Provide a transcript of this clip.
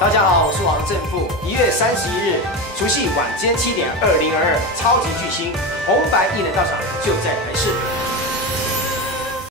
大家好，我是王正富。一月三十一日，除夕晚间七点，二零二二超级巨星红白艺人到场，就在台视。